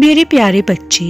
मेरे प्यारे बच्चे,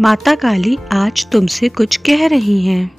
माता काली आज तुमसे कुछ कह रही हैं।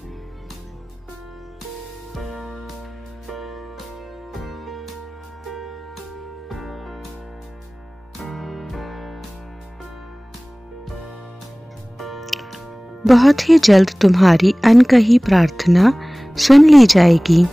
बहुत ही जल्द तुम्हारी अनकही प्रार्थना सुन ली जाएगी।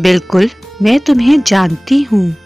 बिल्कुल मैं तुम्हें जानती हूँ।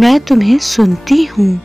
मैं तुम्हें सुनती हूँ।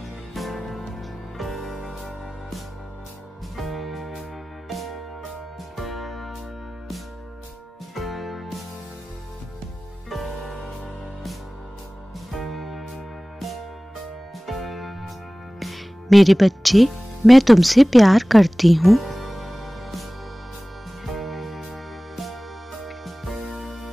मेरे बच्चे मैं तुमसे प्यार करती हूँ।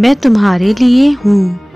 मैं तुम्हारे लिए हूँ।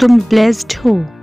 तुम ब्लेस्ड हो।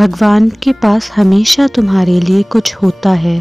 भगवान के पास हमेशा तुम्हारे लिए कुछ होता है।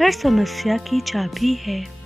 हर समस्या की चाबी है।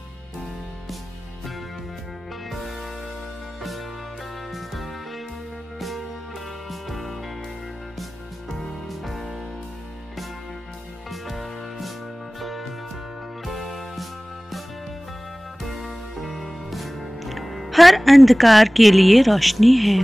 हर अंधकार के लिए रोशनी है।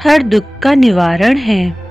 हर दुख का निवारण है।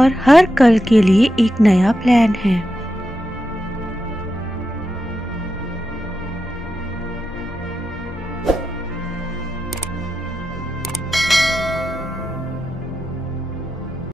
और हर कल के लिए एक नया प्लान है।